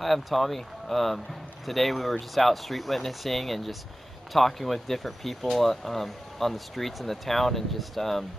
Hi, I'm Tommy. Um, today we were just out street witnessing and just talking with different people um, on the streets in the town and just um,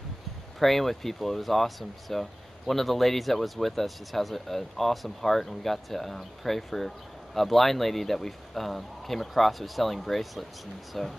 praying with people. It was awesome. So one of the ladies that was with us just has a, an awesome heart, and we got to um, pray for a blind lady that we um, came across who was selling bracelets. And so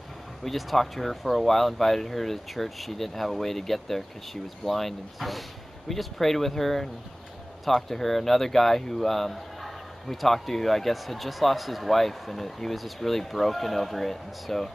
we just talked to her for a while, invited her to church. She didn't have a way to get there because she was blind, and so we just prayed with her and talked to her. Another guy who um, we talked to, I guess, had just lost his wife, and it, he was just really broken over it. And so,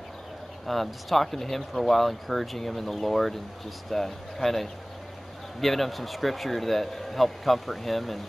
um, just talking to him for a while, encouraging him in the Lord, and just uh, kind of giving him some scripture that helped comfort him. And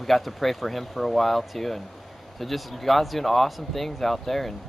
we got to pray for him for a while too. And so, just God's doing awesome things out there, and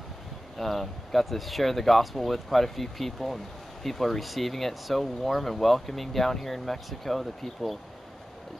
uh, got to share the gospel with quite a few people, and people are receiving it. So warm and welcoming down here in Mexico. The people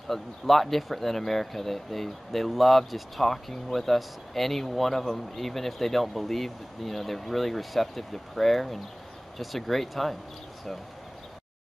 a lot different than America. They, they they love just talking with us. Any one of them, even if they don't believe, you know, they're really receptive to prayer and just a great time. So